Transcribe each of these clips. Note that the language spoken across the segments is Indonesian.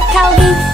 Jeff Calvi.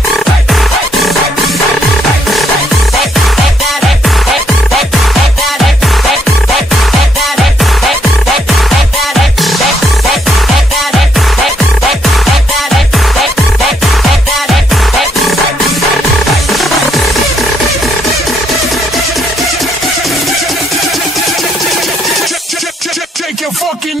fucking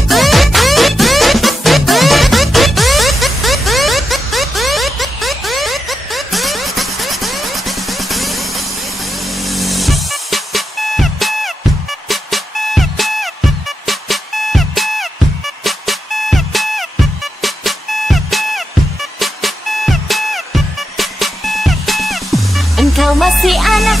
Si anak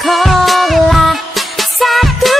sekolah Satu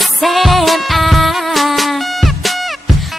SMA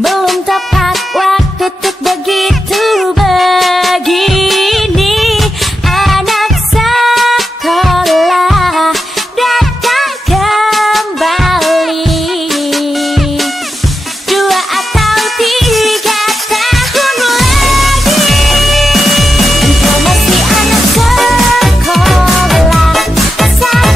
Belum tepat waktu untuk